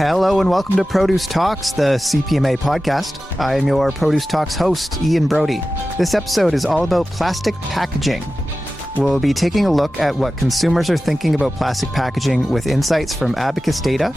Hello and welcome to Produce Talks, the CPMA podcast. I am your Produce Talks host, Ian Brody. This episode is all about plastic packaging. We'll be taking a look at what consumers are thinking about plastic packaging with insights from Abacus data.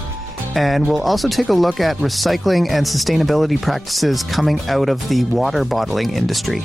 And we'll also take a look at recycling and sustainability practices coming out of the water bottling industry.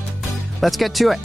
Let's get to it.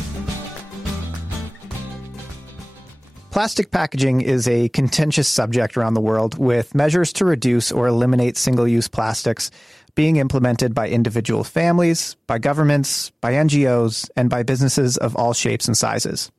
Plastic packaging is a contentious subject around the world, with measures to reduce or eliminate single use plastics being implemented by individual families, by governments, by NGOs, and by businesses of all shapes and sizes.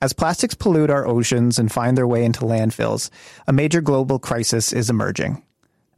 As plastics pollute our oceans and find their way into landfills, a major global crisis is emerging.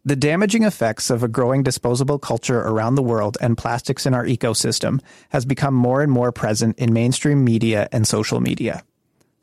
The damaging effects of a growing disposable culture around the world and plastics in our ecosystem has become more and more present in mainstream media and social media.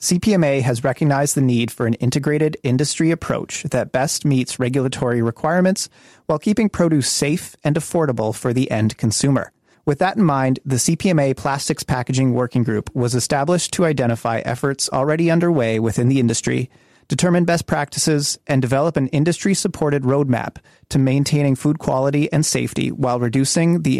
CPMA has recognized the need for an integrated industry approach that best meets regulatory requirements while keeping produce safe and affordable for the end consumer. With that in mind, the CPMA Plastics Packaging Working Group was established to identify efforts already underway within the industry, determine best practices, and develop an industry supported roadmap to maintaining food quality and safety while reducing the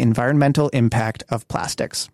environmental impact of plastics.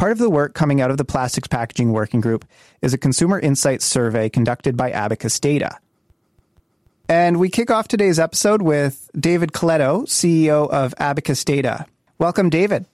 Part of the work coming out of the Plastics Packaging Working Group is a consumer insights survey conducted by Abacus Data. And we kick off today's episode with David Coletto, CEO of Abacus Data. Welcome, David.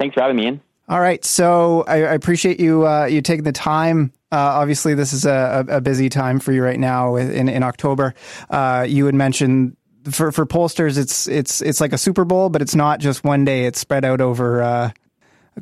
Thanks for having me in. All right, so I, I appreciate you uh, you taking the time. Uh, obviously, this is a, a, busy time for you right now in in October. Uh, you had mentioned for for pollsters, it's it's it's like a Super Bowl, but it's not just one day. It's spread out over uh,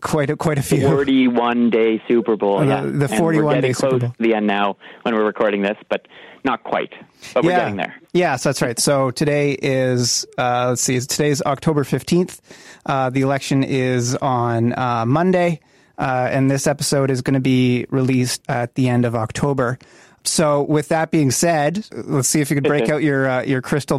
quite a, quite a few. 41 day Super Bowl. Uh, yeah. The 41 day Super Bowl. the end now when we're recording this, but not quite. But yeah. we're getting there. Yes, that's right. So today is, uh, let's see, today's October 15th. Uh, the election is on uh, Monday, uh, and this episode is going to be released at the end of October. So, with that being said, let's see if you could break out your uh, your crystal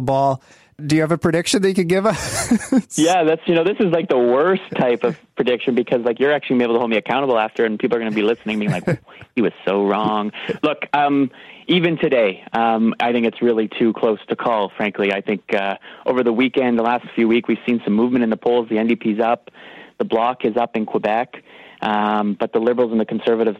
ball do you have a prediction that you could give us? yeah, that's you know this is like the worst type of prediction because like you're actually gonna be able to hold me accountable after, and people are going to be listening, being like, "He was so wrong." Look, um, even today, um, I think it's really too close to call. Frankly, I think uh, over the weekend, the last few weeks, we've seen some movement in the polls. The NDP's up, the Bloc is up in Quebec, um, but the Liberals and the Conservatives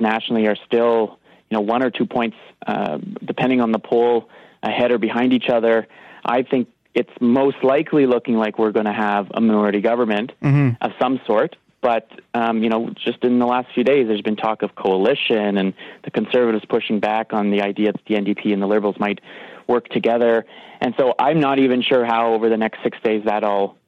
nationally are still, you know, one or two points, uh, depending on the poll, ahead or behind each other. I think it's most likely looking like we're going to have a minority government mm-hmm. of some sort. But um, you know, just in the last few days, there's been talk of coalition, and the Conservatives pushing back on the idea that the NDP and the Liberals might work together. And so, I'm not even sure how over the next six days that all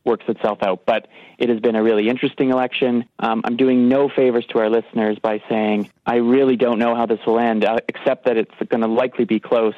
works itself out. But it has been a really interesting election. Um, I'm doing no favors to our listeners by saying I really don't know how this will end, uh, except that it's going to likely be close.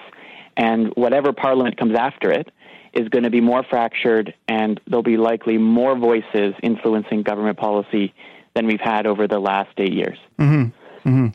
And whatever parliament comes after it, is going to be more fractured, and there'll be likely more voices influencing government policy than we've had over the last eight years. Mm-hmm. Mm-hmm.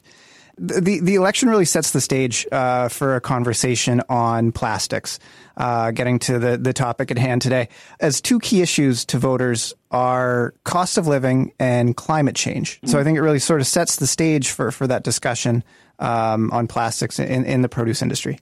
The, the election really sets the stage uh, for a conversation on plastics. Uh, getting to the, the topic at hand today, as two key issues to voters are cost of living and climate change. Mm-hmm. So I think it really sort of sets the stage for, for that discussion um, on plastics in, in the produce industry.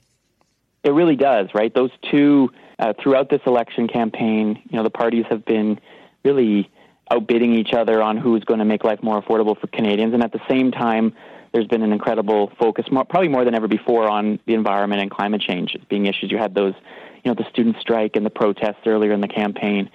It really does, right? Those two uh, throughout this election campaign, you know, the parties have been really outbidding each other on who's going to make life more affordable for Canadians, and at the same time, there's been an incredible focus, more, probably more than ever before, on the environment and climate change as being issues. You had those, you know, the student strike and the protests earlier in the campaign.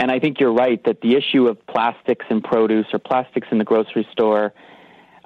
And I think you're right that the issue of plastics and produce or plastics in the grocery store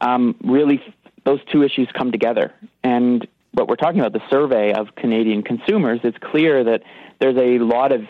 um, really, those two issues come together. And what we're talking about, the survey of Canadian consumers, it's clear that there's a lot of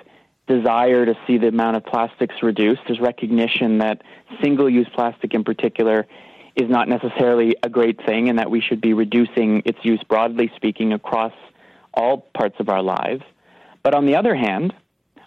desire to see the amount of plastics reduced. There's recognition that single use plastic in particular is not necessarily a great thing and that we should be reducing its use broadly speaking across all parts of our lives. But on the other hand,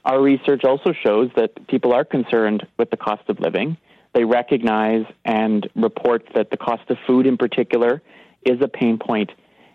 our research also shows that people are concerned with the cost of living. They recognize and report that the cost of food in particular is a pain point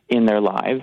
in their lives.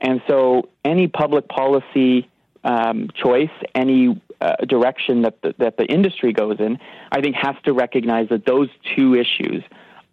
And so, any public policy um, choice, any uh, direction that the, that the industry goes in, I think has to recognize that those two issues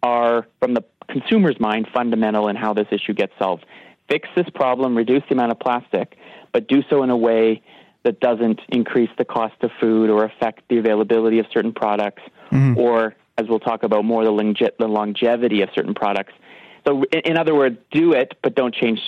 are, from the consumer's mind, fundamental in how this issue gets solved. Fix this problem, reduce the amount of plastic, but do so in a way that doesn't increase the cost of food or affect the availability of certain products, mm-hmm. or as we'll talk about more, the, longe- the longevity of certain products. So, in, in, other words, do it, but don't change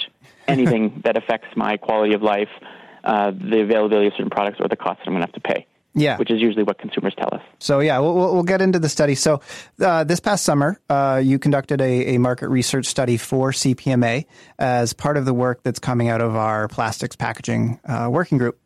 anything that affects my quality of life, uh, the availability of certain products, or the cost that I'm going to have to pay. Yeah. Which is usually what consumers tell us. So, yeah, we'll, we'll get into the study. So, uh, this past summer, uh, you conducted a, a, market research study for CPMA as part of the work that's coming out of our plastics packaging uh, working group.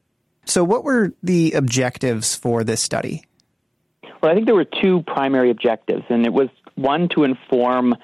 So, what were the objectives for this study? Well, I think there were two primary objectives, and it was one to inform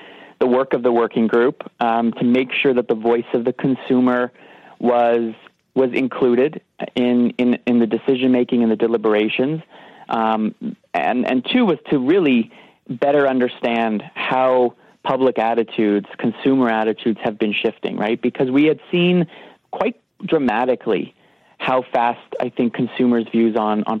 the work of the working group um, to make sure that the voice of the consumer was was included in in, in the decision making and the deliberations, um, and and two was to really better understand how public attitudes, consumer attitudes have been shifting, right? Because we had seen quite dramatically how fast I think consumers' views on, on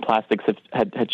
plastics have had, had,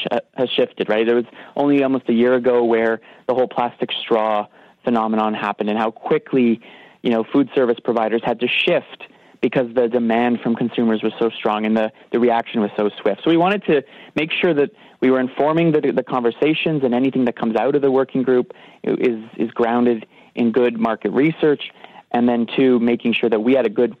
had, has shifted. Right, there was only almost a year ago where the whole plastic straw phenomenon happened, and how quickly you know food service providers had to shift because the demand from consumers was so strong and the, the reaction was so swift. So we wanted to make sure that we were informing the, the conversations and anything that comes out of the working group is, is grounded in good market research. And then, two, making sure that we had a good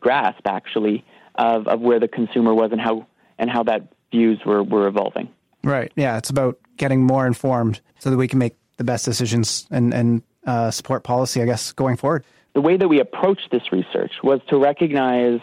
grasp, actually, of, of where the consumer was and how and how that views were, were evolving. Right. Yeah. It's about getting more informed so that we can make the best decisions and, and uh, support policy, I guess, going forward. The way that we approached this research was to recognize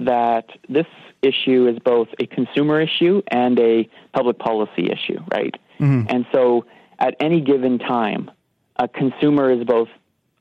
that this issue is both a consumer issue and a public policy issue, right? Mm-hmm. And so at any given time, a consumer is both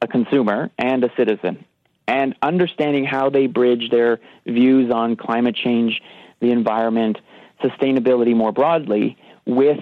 a consumer and a citizen and understanding how they bridge their views on climate change, the environment, sustainability more broadly with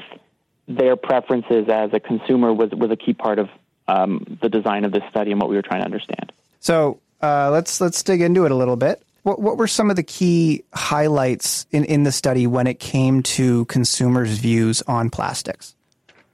their preferences as a consumer was, was a key part of um, the design of this study and what we were trying to understand. So uh, let's let's dig into it a little bit. What, what were some of the key highlights in, in the study when it came to consumers' views on plastics?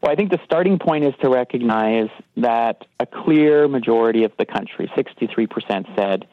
Well, I think the starting point is to recognize that a clear majority of the country, 63%, said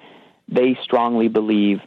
they strongly believe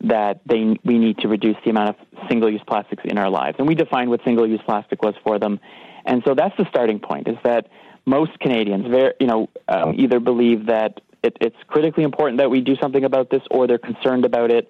that they, we need to reduce the amount of single use plastics in our lives. And we defined what single use plastic was for them. And so that's the starting point is that most Canadians very, you know, um, either believe that it, it's critically important that we do something about this or they're concerned about it.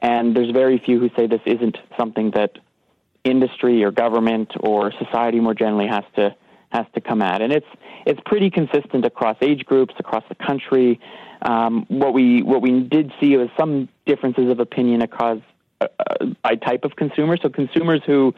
And there's very few who say this isn't something that industry or government or society more generally has to has to come at, and it's it's pretty consistent across age groups across the country. Um, what we what we did see was some differences of opinion across uh, uh, by type of consumer. So consumers who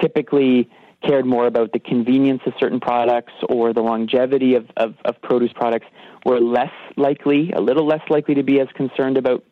typically cared more about the convenience of certain products or the longevity of, of, of produce products were less likely, a little less likely to be as concerned about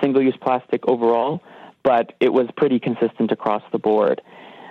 single use plastic overall but it was pretty consistent across the board.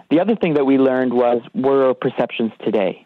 The other thing that we learned was were our perceptions today?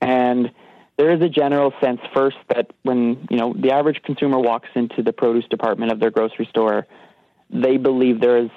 And there is a general sense first that when, you know, the average consumer walks into the produce department of their grocery store, they believe there is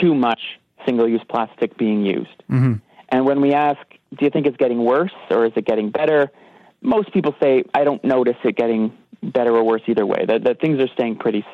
too much single-use plastic being used. Mm-hmm. And when we ask, do you think it's getting worse or is it getting better? Most people say, I don't notice it getting better or worse either way. That, that things are staying pretty,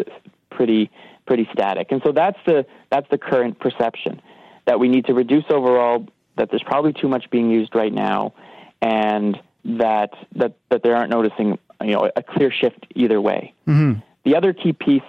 pretty pretty static. And so that's the that's the current perception that we need to reduce overall. That there's probably too much being used right now, and that that that they aren't noticing you know a clear shift either way. Mm-hmm. The other key piece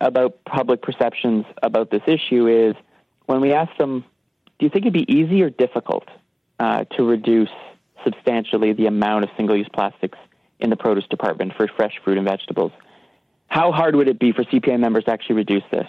about public perceptions about this issue is when we ask them, do you think it'd be easy or difficult uh, to reduce substantially the amount of single-use plastics in the produce department for fresh fruit and vegetables? how hard would it be for CPA members to actually reduce this?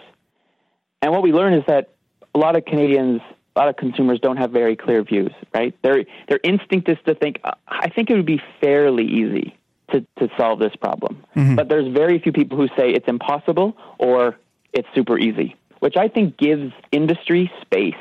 And what we learn is that a lot of Canadians, a lot of consumers don't have very clear views, right? Their, their instinct is to think, I think it would be fairly easy to, to solve this problem. Mm-hmm. But there's very few people who say it's impossible or it's super easy, which I think gives industry space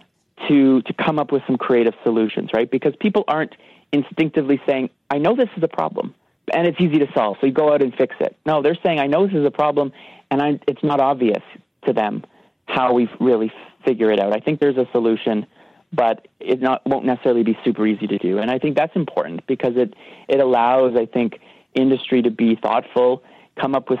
to, to come up with some creative solutions, right? Because people aren't instinctively saying, I know this is a problem and it's easy to solve. So you go out and fix it. No, they're saying, I know this is a problem, and I, it's not obvious to them how we really figure it out. I think there's a solution, but it not, won't necessarily be super easy to do. And I think that's important because it, it allows, I think, industry to be thoughtful, come up with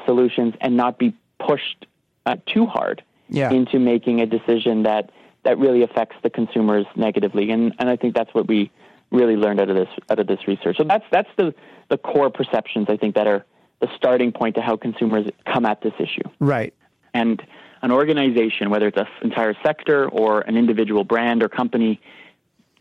solutions, and not be pushed uh, too hard yeah. into making a decision that that really affects the consumers negatively. And and I think that's what we really learned out of this out of this research. So that's that's the the core perceptions I think that are the starting point to how consumers come at this issue. Right. And an organization, whether it's an entire sector or an individual brand or company,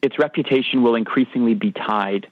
its reputation will increasingly be tied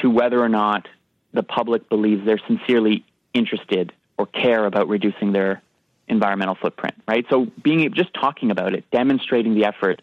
to whether or not the public believes they're sincerely interested or care about reducing their environmental footprint, right? So being just talking about it, demonstrating the effort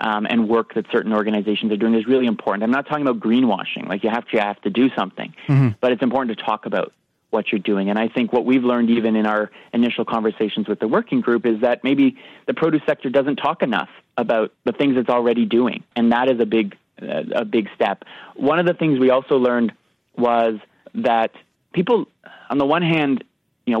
um, and work that certain organizations are doing is really important. I'm not talking about greenwashing, like you have to you have to do something, mm-hmm. but it's important to talk about what you're doing. And I think what we've learned even in our initial conversations with the working group is that maybe the produce sector doesn't talk enough about the things it's already doing, and that is a big uh, a big step. One of the things we also learned was that people, on the one hand, you know,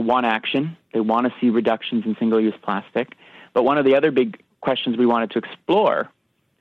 want action. They want to see reductions in single-use plastic. But one of the other big questions we wanted to explore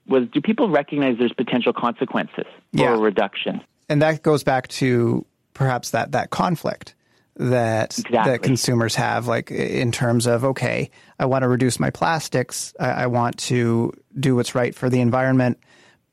was: Do people recognize there's potential consequences yeah. for a reduction? And that goes back to perhaps that that conflict that exactly. that consumers have, like in terms of okay, I want to reduce my plastics, I, I want to do what's right for the environment,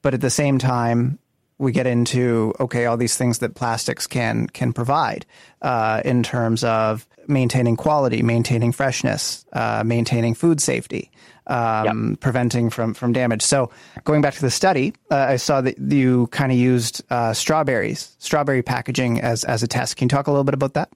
but at the same time, we get into okay, all these things that plastics can can provide uh, in terms of maintaining quality, maintaining freshness, uh, maintaining food safety, um, yep. preventing from from damage. So going back to the study, uh, I saw that you kind of used uh, strawberries, strawberry packaging as as a test. Can you talk a little bit about that?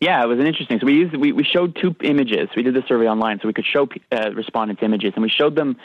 Yeah, it was an interesting. So we used we, we showed two images. We did the survey online, so we could show uh, respondents images, and we showed them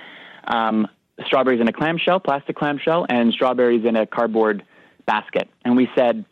um, strawberries in a clamshell, plastic clamshell, and strawberries in a cardboard basket. And we said,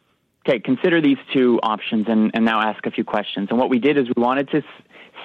okay, consider these two options and, and now ask a few questions. And what we did is we wanted to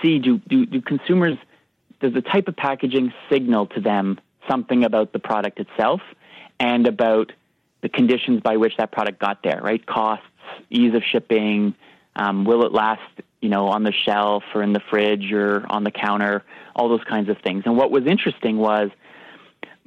see do, do, do consumers, does the type of packaging signal to them something about the product itself and about the conditions by which that product got there, right? Costs, ease of shipping, um, will it last, you know, on the shelf or in the fridge or on the counter, all those kinds of things. And what was interesting was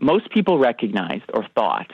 most people recognized or thought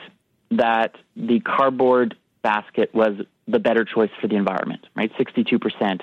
that the cardboard basket was the better choice for the environment. Right, sixty-two percent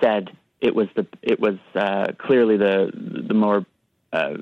said it was the it was uh, clearly the the more uh,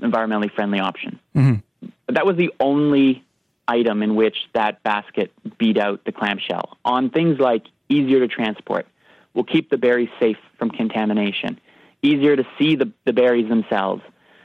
environmentally friendly option. Mm-hmm. That was the only item in which that basket beat out the clamshell. On things like easier to transport, will keep the berries safe from contamination, easier to see the, the berries themselves,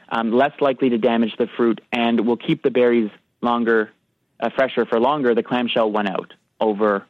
um, less likely to damage the fruit, and will keep the berries longer, uh, fresher for longer. The clamshell went out over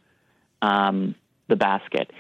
um, the basket.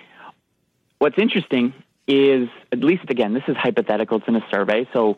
What's interesting is, at least again, this is hypothetical. It's in a survey, so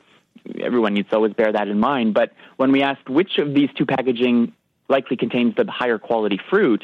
everyone needs to always bear that in mind. But when we asked which of these two packaging likely contains the higher quality fruit,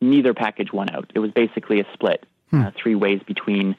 neither package won out. It was basically a split, hmm. uh, three ways between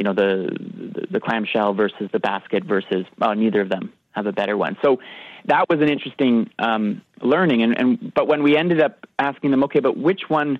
you know the, the, the clamshell versus the basket versus neither of them have a better one. So that was an interesting um, learning. And, and but when we ended up asking them, okay, but which one?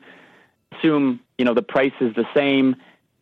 Assume you know the price is the same,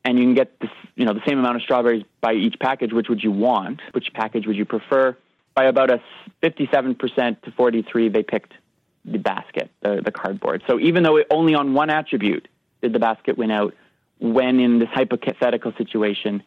and you can get this, you know the same amount of strawberries by each package. Which would you want? Which package would you prefer? By about a 57% to 43, they picked the basket, the, the cardboard. So even though it, only on one attribute did the basket win out, when in this hypothetical situation,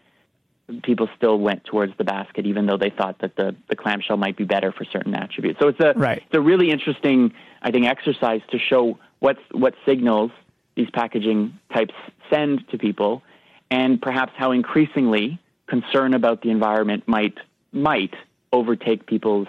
people still went towards the basket, even though they thought that the, the clamshell might be better for certain attributes. So it's a right. it's a really interesting, I think, exercise to show what what signals these packaging types send to people, and perhaps how increasingly concern about the environment might might overtake people's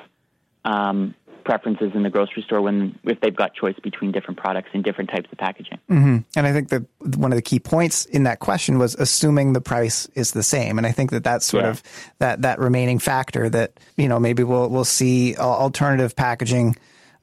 um, preferences in the grocery store when if they've got choice between different products and different types of packaging. Mm-hmm. And I think that one of the key points in that question was assuming the price is the same. And I think that that's sort yeah. of that that remaining factor that you know maybe we'll we'll see alternative packaging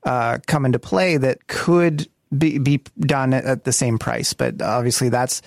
uh, come into play that could be be done at the same price. But obviously that's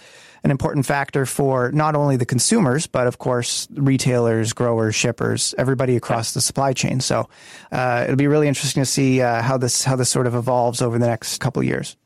an important factor for not only the consumers, but of course, retailers, growers, shippers, everybody across the supply chain. So uh, it'll be really interesting to see uh, how this how this sort of evolves over the next couple of years.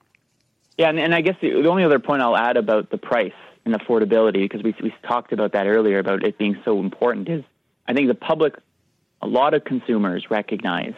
Yeah, and, and I guess the, the only other point I'll add about the price and affordability, because we we talked about that earlier about it being so important, is I think the public, a lot of consumers recognize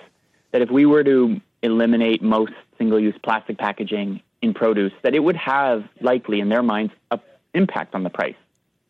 that if we were to eliminate most single-use plastic packaging in produce, that it would have likely in their minds a impact on the price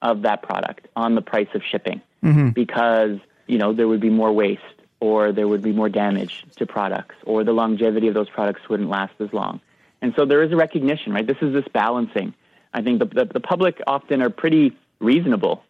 of that product, on the price of shipping. mm-hmm. because you know there would be more waste or there would be more damage to products or the longevity of those products wouldn't last as long. And so there is a recognition, right? This is this balancing. I think the, the, the public often are pretty reasonable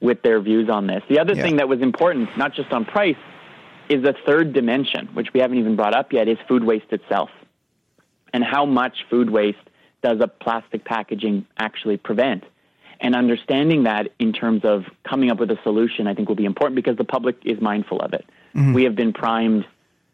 with their views on this. The other yeah. thing that was important, not just on price, is the third dimension, which we haven't even brought up yet, is food waste itself. And how much food waste does a plastic packaging actually prevent? And understanding that in terms of coming up with a solution, I think will be important because the public is mindful of it. Mm-hmm. We have been primed,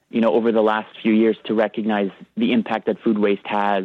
you know, over the last few years to recognize the impact that food waste has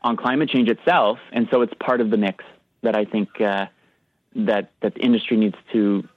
on climate change itself, and so it's part of the mix that I think uh, that that the industry needs to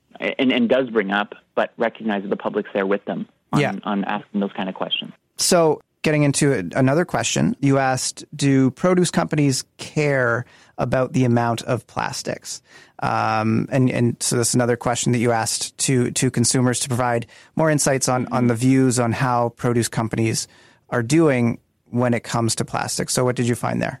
and, and does bring up, but recognize that the public's there with them on, yeah. on asking those kind of questions. So, getting into another question, you asked, do produce companies care about the amount of plastics? Um, and, and so that's another question that you asked to, to consumers to provide more insights on, on the views on how produce companies are doing when it comes to plastics. So what did you find there?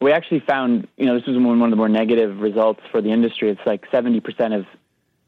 We actually found, you know, this was one of the more negative results for the industry. It's like 70% of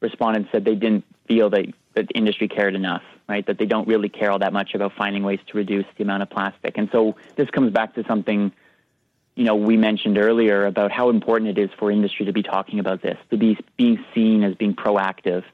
respondents said they didn't feel that the industry cared enough, right? That they don't really care all that much about finding ways to reduce the amount of plastic. And so this comes back to something, you know, we mentioned earlier about how important it is for industry to be talking about this, to be being seen as being proactive,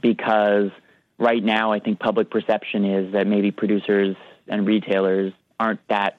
because right now I think public perception is that maybe producers and retailers aren't that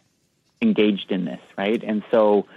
engaged in this, right? And so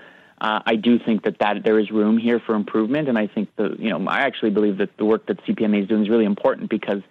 uh, I do think that, that there is room here for improvement, and I think the you know I actually believe that the work that CPMA is doing is really important because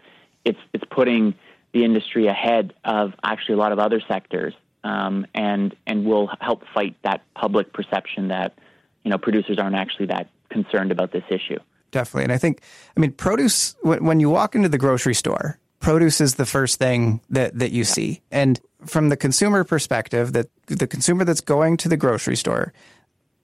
it's it's putting the industry ahead of actually a lot of other sectors, um, and and will help fight that public perception that you know producers aren't actually that concerned about this issue. Definitely, and I think I mean produce when you walk into the grocery store produce is the first thing that, that you see. And from the consumer perspective, that the consumer that's going to the grocery store,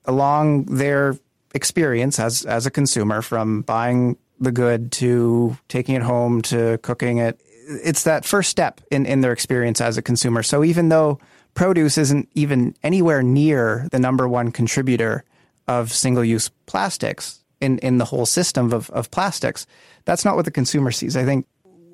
along their experience as as a consumer, from buying the good to taking it home to cooking it, it's that first step in, in their experience as a consumer. So even though produce isn't even anywhere near the number one contributor of single use plastics in, in the whole system of, of plastics, that's not what the consumer sees. I think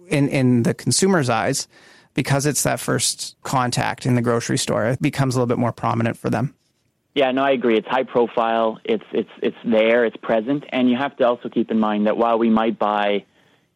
in, in the consumer's eyes, because it's that first contact in the grocery store, it becomes a little bit more prominent for them. Yeah, no, I agree. It's high profile. It's it's it's there. It's present, and you have to also keep in mind that while we might buy,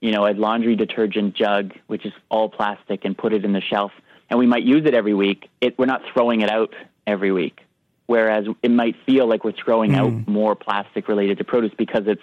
you know, a laundry detergent jug, which is all plastic, and put it in the shelf, and we might use it every week, it, we're not throwing it out every week. Whereas it might feel like we're throwing mm. out more plastic related to produce because it's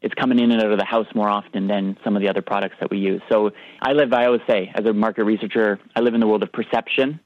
it's coming in and out of the house more often than some of the other products that we use. So I live, I always say, as a market researcher, I live in the world of perception.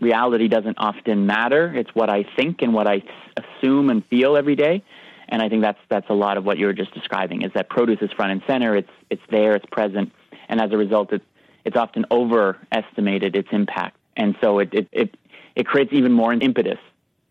Reality doesn't often matter. It's what I think and what I assume and feel every day. And I think that's that's a lot of what you were just describing. Is that produce is front and center. It's it's there. It's present. And as a result, it's it's often overestimated its impact. And so it it it, it creates even more an impetus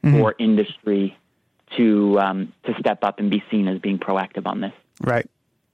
mm-hmm. for industry to um, to step up and be seen as being proactive on this. Right.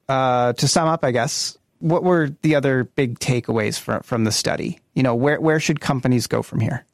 Uh, to sum up, I guess, what were the other big takeaways from from the study? You know, where where should companies go from here?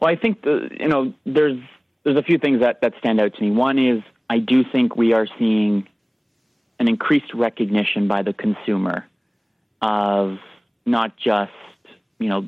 Well, I think the, you know there's there's a few things that that stand out to me. One is I do think we are seeing an increased recognition by the consumer of not just you know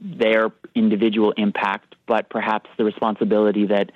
their individual impact, but perhaps the responsibility that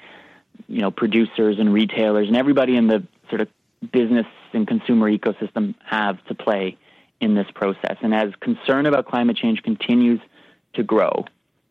you know producers and retailers and everybody in the sort of business and consumer ecosystem have to play in this process. And as concern about climate change continues to grow,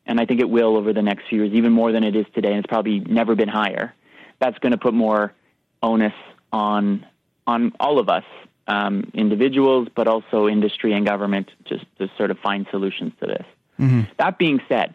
and I think it will over the next few years, even more than it is today, and it's probably never been higher. That's going to put more onus on on all of us, um, individuals, but also industry and government, just to sort of find solutions to this. Mm-hmm. That being said,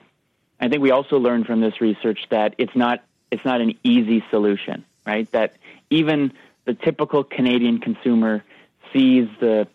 I think we also learned from this research that it's not it's not an easy solution, right? That even the typical Canadian consumer sees the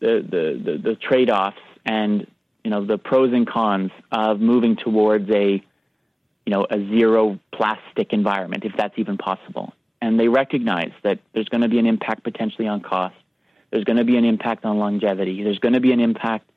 the the, the, the trade offs and you know the pros and cons of moving towards a you know a zero plastic environment, if that's even possible. And they recognize that there's going to be an impact potentially on cost. There's going to be an impact on longevity. There's going to be an impact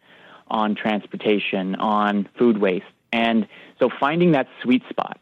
on transportation, on food waste. And so finding that sweet spot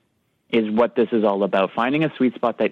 is what this is all about. Finding a sweet spot that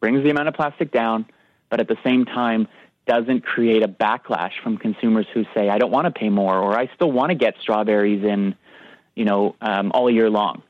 brings the amount of plastic down, but at the same time doesn't create a backlash from consumers who say, I don't want to pay more, or I still want to get strawberries in, you know, um, all year long.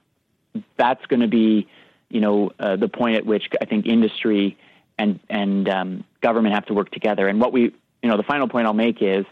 That's going to be, you know, uh, the point at which I think industry and and um, government have to work together. And what we, you know, the final point I'll make is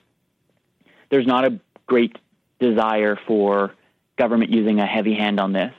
there's not a great desire for government using a heavy hand on this.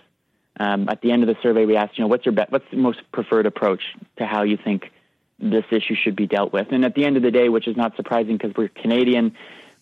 Um, at the end of the survey, we asked, you know, what's your be- what's the most preferred approach to how you think this issue should be dealt with? And at the end of the day, which is not surprising because we're Canadian,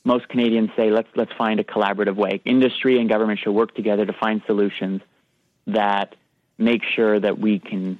most Canadians say let's let's find a collaborative way. Industry and government should work together to find solutions that make sure that we can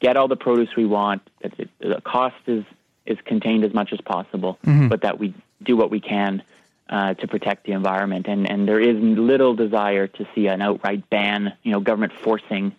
get all the produce we want, that the cost is is contained as much as possible, mm-hmm. but that we do what we can uh, to protect the environment. And, and there is little desire to see an outright ban, you know, government forcing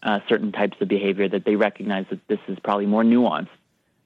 uh, certain types of behavior that they recognize that this is probably more nuanced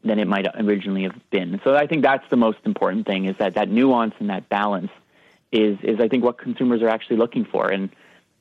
than it might originally have been. So I think that's the most important thing is that that nuance and that balance is, is I think what consumers are actually looking for. And,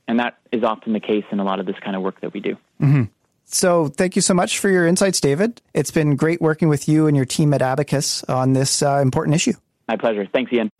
and that is often the case in a lot of this kind of work that we do. Mm-hmm. So thank you so much for your insights, David. It's been great working with you and your team at Abacus on this uh, important issue. My pleasure. Thanks, Ian.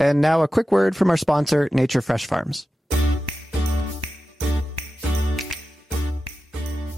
And now a quick word from our sponsor, NatureFresh Farms.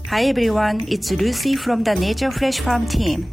Hi everyone, it's Lucy from the NatureFresh Farm team.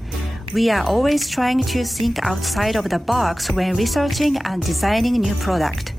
We are always trying to think outside of the box when researching and designing new product.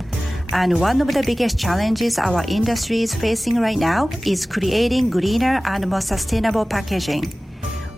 And one of the biggest challenges our industry is facing right now is creating greener and more sustainable packaging.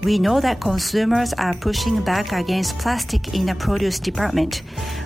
We know that consumers are pushing back against plastic in the produce department,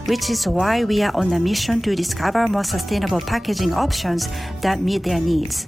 which is why we are on a mission to discover more sustainable packaging options that meet their needs.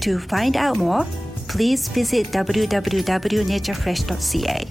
To find out more, please visit www.naturefresh.ca.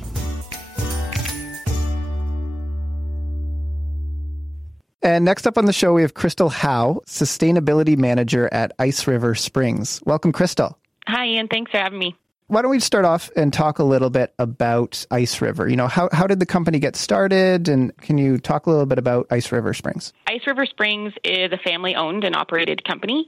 And next up on the show, we have Crystal Howe, Sustainability Manager at Ice River Springs. Welcome, Crystal. Hi, Ian. Thanks for having me why don't we start off and talk a little bit about Ice River? You know, how, how did the company get started? And can you talk a little bit about Ice River Springs? Ice River Springs is a family owned and operated company.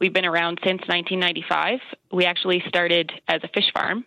We've been around since 1995. We actually started as a fish farm.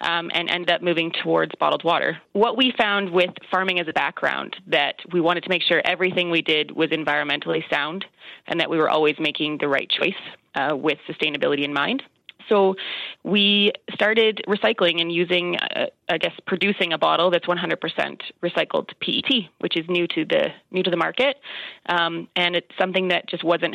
Um, and ended up moving towards bottled water. What we found with farming as a background that we wanted to make sure everything we did was environmentally sound and that we were always making the right choice uh, with sustainability in mind. So we started recycling and using, uh, I guess, producing a bottle that's 100% recycled PET, which is new to the new to the market, um, and it's something that just wasn't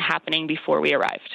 happening before we arrived.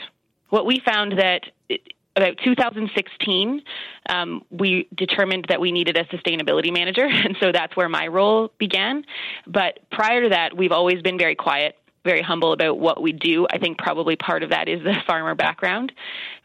What we found that. It, about 2016, um, we determined that we needed a sustainability manager, and so that's where my role began. But prior to that, we've always been very quiet very humble about what we do. I think probably part of that is the farmer background.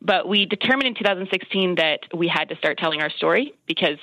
But we determined in 2016 that we had to start telling our story because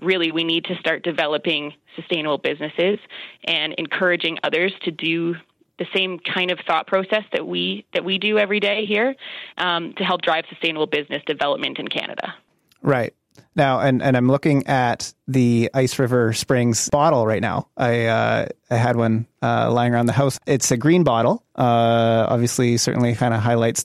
really we need to start developing sustainable businesses and encouraging others to do the same kind of thought process that we that we do every day here um, to help drive sustainable business development in Canada. Right. Now, and, and I'm looking at the Ice River Springs bottle right now. I uh, I had one uh, lying around the house. It's a green bottle. Uh, obviously, certainly kind of highlights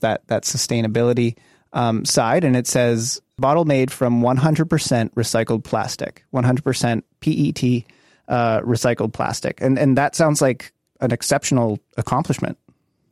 that that sustainability um, side, and it says bottle made from 100% recycled plastic, 100% PET uh, recycled plastic, and and that sounds like an exceptional accomplishment.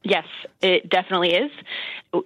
Yes, it definitely is.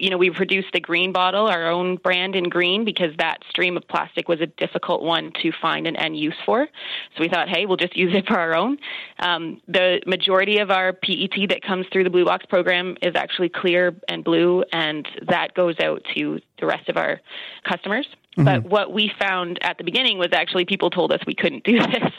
You know, we produced the green bottle, our own brand in green, because that stream of plastic was a difficult one to find an end use for. So we thought, hey, we'll just use it for our own. Um, the majority of our PET that comes through the Blue Box program is actually clear and blue, and that goes out to the rest of our customers. Mm-hmm. But what we found at the beginning was actually people told us we couldn't do this.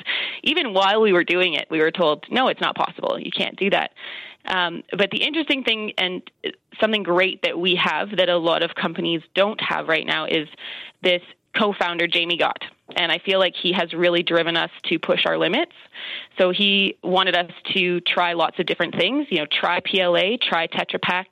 Even while we were doing it, we were told, no, it's not possible. You can't do that. Um, but the interesting thing and something great that we have that a lot of companies don't have right now is this co-founder Jamie Gott. And I feel like he has really driven us to push our limits. So he wanted us to try lots of different things, you know, try PLA, try Tetra Pak,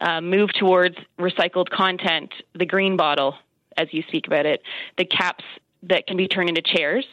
uh, move towards recycled content, the green bottle, as you speak about it, the caps that can be turned into chairs.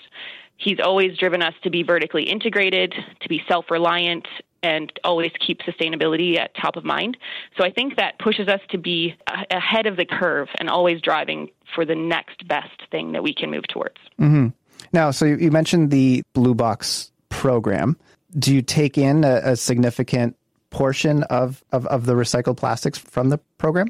He's always driven us to be vertically integrated, to be self reliant, and always keep sustainability at top of mind. So I think that pushes us to be ahead of the curve and always driving for the next best thing that we can move towards. Mm-hmm. Now, so you mentioned the Blue Box program. Do you take in a, a significant portion of, of, of the recycled plastics from the program?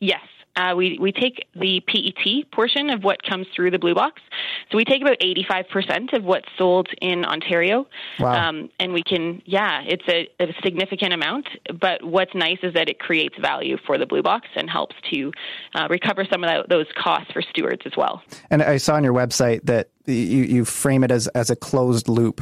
Yes. Uh, we, we take the PET portion of what comes through the blue box. So we take about 85% of what's sold in Ontario. Wow. Um, and we can, yeah, it's a, a, significant amount. But what's nice is that it creates value for the blue box and helps to uh, recover some of that, those costs for stewards as well. And I saw on your website that you, you frame it as, as a closed loop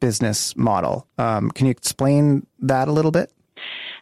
business model. Um, can you explain that a little bit?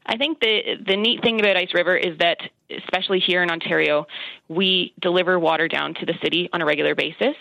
I think the the neat thing about Ice River is that, especially here in Ontario, we deliver water down to the city on a regular basis.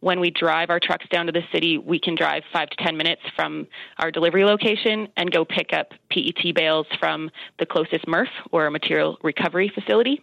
When we drive our trucks down to the city, we can drive five to ten minutes from our delivery location and go pick up PET bales from the closest MRF or a material recovery facility.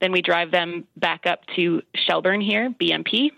Then we drive them back up to Shelburne here, BMP,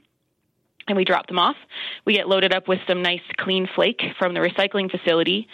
and we drop them off. We get loaded up with some nice clean flake from the recycling facility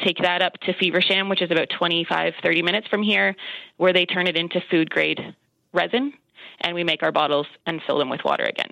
take that up to Feversham, which is about 25, 30 minutes from here, where they turn it into food grade resin, and we make our bottles and fill them with water again.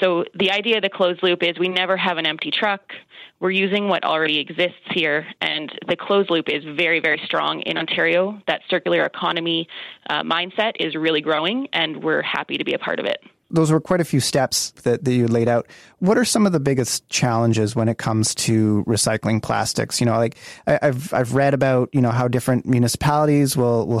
So the idea of the closed loop is we never have an empty truck. We're using what already exists here, and the closed loop is very, very strong in Ontario. That circular economy uh, mindset is really growing, and we're happy to be a part of it those were quite a few steps that, that you laid out. What are some of the biggest challenges when it comes to recycling plastics? You know, like I, have I've read about you know how different municipalities will will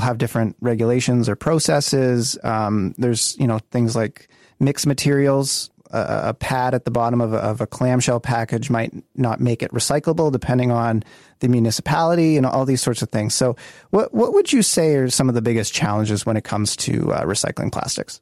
have different regulations or processes. Um, there's you know things like mixed materials. A, a pad at the bottom of a, of a clamshell package might not make it recyclable, depending on the municipality and all these sorts of things. So, what what would you say are some of the biggest challenges when it comes to uh, recycling plastics?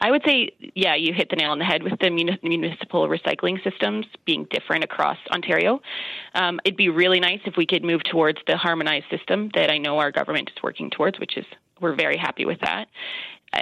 I would say, yeah, you hit the nail on the head with the municipal recycling systems being different across Ontario. Um, it'd be really nice if we could move towards the harmonized system that I know our government is working towards, which is we're very happy with that.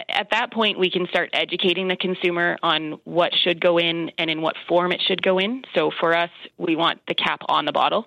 At that point, we can start educating the consumer on what should go in and in what form it should go in. So for us, we want the cap on the bottle.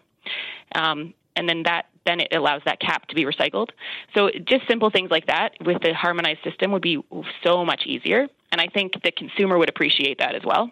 Um, and then that then it allows that cap to be recycled. So just simple things like that with the harmonized system would be so much easier. And I think the consumer would appreciate that as well.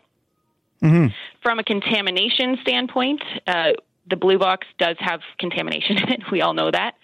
Mm-hmm. From a contamination standpoint, uh, the blue box does have contamination in it. We all know that.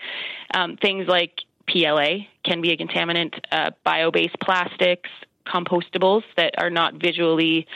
Um, things like PLA can be a contaminant, uh, bio based plastics, compostables that are not visually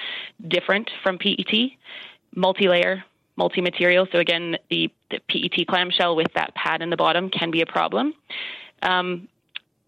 different from PET, multi layer multi-material. So again, the, the, PET clamshell with that pad in the bottom can be a problem. Um,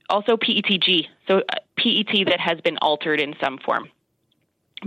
also PETG, so uh, PET that has been altered in some form.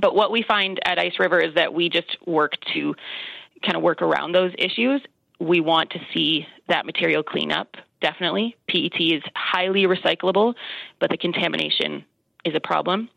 But what we find at Ice River is that we just work to kind of work around those issues. We want to see that material clean up, definitely. PET is highly recyclable, but the contamination is a problem.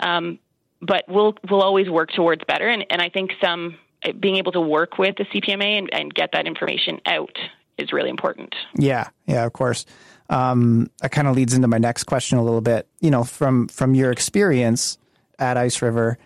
Um, but we'll we'll always work towards better, and, and I think some being able to work with the CPMA and, and get that information out is really important. Yeah, yeah, of course. Um, that kind of leads into my next question a little bit. You know, from from your experience at Ice River,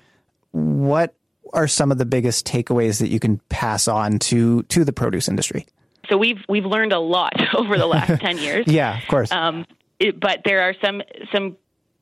what are some of the biggest takeaways that you can pass on to to the produce industry? So we've we've learned a lot over the last ten years. Yeah, of course. Um, it, but there are some some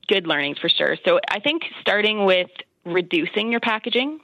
good learnings for sure. So I think starting with reducing your packaging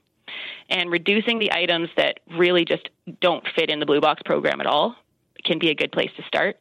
and reducing the items that really just don't fit in the Blue Box program at all can be a good place to start.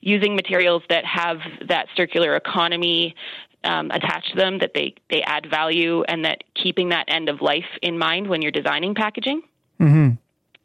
Using materials that have that circular economy um, attached to them, that they, they add value, and that keeping that end of life in mind when you're designing packaging. Mm-hmm.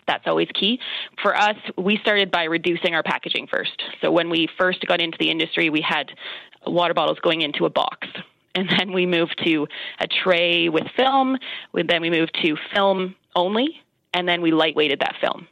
That's always key. For us, we started by reducing our packaging first. So when we first got into the industry, we had water bottles going into a box and then we moved to a tray with film. Then we moved to film only, and then we lightweighted that film.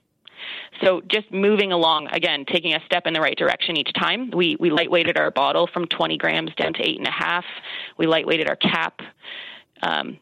So just moving along, again, taking a step in the right direction each time. We we lightweighted our bottle from 20 grams down to eight and a half. We lightweighted our cap. Um,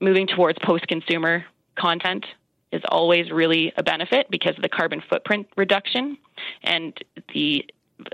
moving towards post-consumer content is always really a benefit because of the carbon footprint reduction and the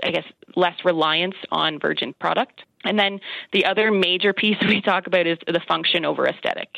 I guess less reliance on virgin product. And then the other major piece we talk about is the function over aesthetic.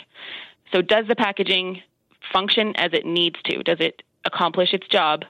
So, does the packaging function as it needs to? Does it accomplish its job?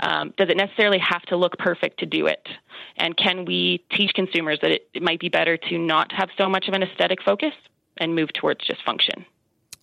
Um, does it necessarily have to look perfect to do it? And can we teach consumers that it, it might be better to not have so much of an aesthetic focus and move towards just function?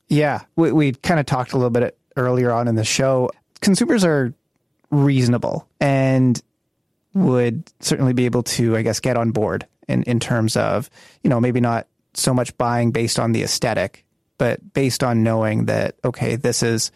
Yeah, we, we kind of talked a little bit earlier on in the show. Consumers are reasonable and would certainly be able to, I guess, get on board in, in terms of, you know, maybe not so much buying based on the aesthetic, but based on knowing that, okay, this is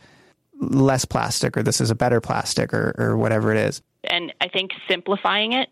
less plastic or this is a better plastic or, or whatever it is. And I think simplifying it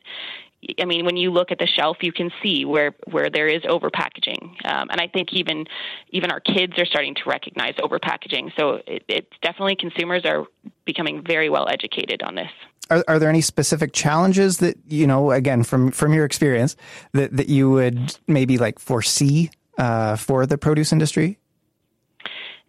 I mean, when you look at the shelf, you can see where where there is over packaging, um, and I think even even our kids are starting to recognize over packaging. So it, it's definitely consumers are becoming very well educated on this. Are, are there any specific challenges that you know, again from from your experience, that that you would maybe like foresee uh, for the produce industry?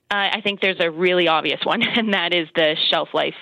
Uh, I think there's a really obvious one, and that is the shelf life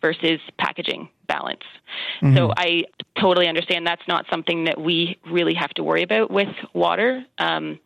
versus packaging balance. Mm-hmm. So I totally understand that's not something that we really have to worry about with water. Um,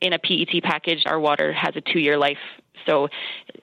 in a PET package, our water has a two-year life, so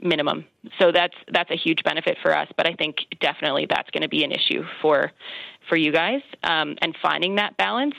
minimum. So that's that's a huge benefit for us. But I think definitely that's going to be an issue for for you guys. Um, and finding that balance,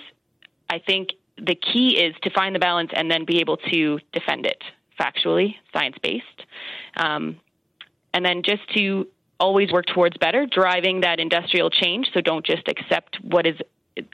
I think the key is to find the balance and then be able to defend it factually, science based. Um, and then just to always work towards better, driving that industrial change. So don't just accept what is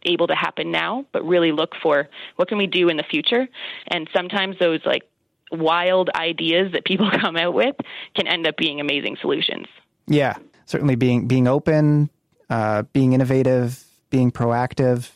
able to happen now, but really look for what can we do in the future. And sometimes those like wild ideas that people come out with can end up being amazing solutions. Yeah, certainly being being open, uh, being innovative, being proactive.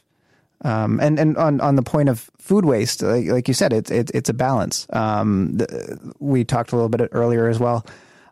Um, and and on, on the point of food waste, like, like you said, it's it's a balance. Um, the, we talked a little bit earlier as well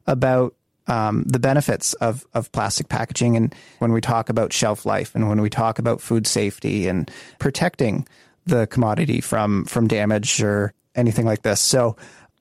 about um, the benefits of of plastic packaging, and when we talk about shelf life, and when we talk about food safety and protecting the commodity from from damage or anything like this. So,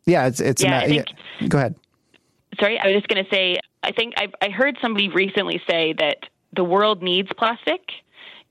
yeah, it's it's yeah, think, yeah. Go ahead. Sorry, I was just going to say. I think I, I heard somebody recently say that the world needs plastic.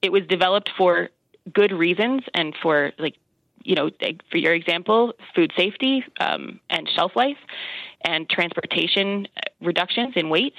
It was developed for good reasons and for like you know for your example food safety um, and shelf life and transportation uh, reductions in weight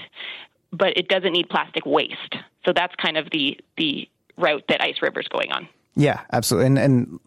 but it doesn't need plastic waste so that's kind of the the route that ice river's going on yeah absolutely and and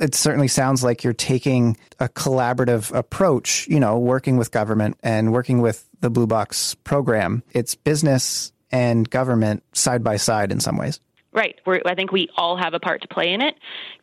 it certainly sounds like you're taking a collaborative approach, you know, working with government and working with the Blue Box program. It's business and government side by side in some ways. Right. We're, I think we all have a part to play in it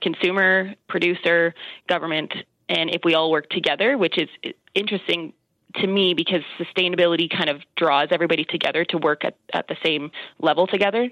consumer, producer, government. And if we all work together, which is interesting to me because sustainability kind of draws everybody together to work at, at the same level together,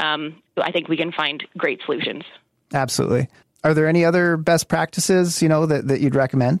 um, I think we can find great solutions. Absolutely. Are there any other best practices, you know, that, that you'd recommend?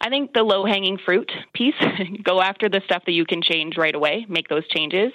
I think the low hanging fruit piece, go after the stuff that you can change right away, make those changes.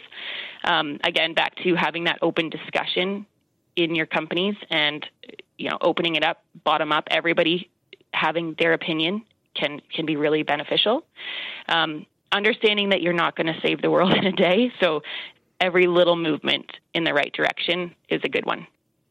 Um, again, back to having that open discussion in your companies and you know opening it up bottom up everybody having their opinion can can be really beneficial um, understanding that you're not going to save the world in a day so every little movement in the right direction is a good one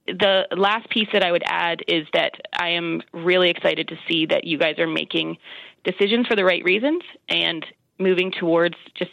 the last piece that I would add is that I am really excited to see that you guys are making decisions for the right reasons and moving towards just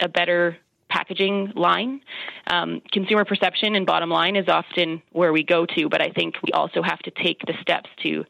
a better packaging line. Um, consumer perception and bottom line is often where we go to, but I think we also have to take the steps to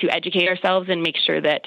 to educate ourselves and make sure that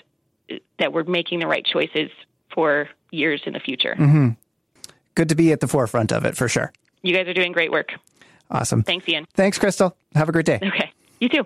that we're making the right choices for years in the future. Mm-hmm. Good to be at the forefront of it for sure. You guys are doing great work. Awesome. Thanks, Ian. Thanks, Crystal. Have a great day. Okay. You too.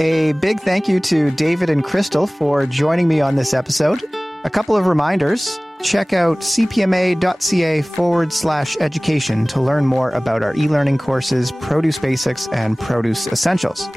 A big thank you to David and Crystal for joining me on this episode. A couple of reminders. Check out cpma.ca forward slash education to learn more about our e learning courses, Produce Basics, and Produce Essentials.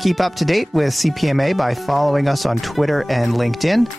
Keep up to date with CPMA by following us on Twitter and LinkedIn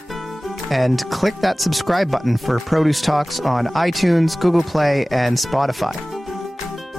and click that subscribe button for Produce Talks on iTunes, Google Play, and Spotify.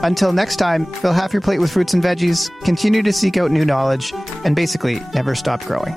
Until next time, fill half your plate with fruits and veggies, continue to seek out new knowledge, and basically never stop growing.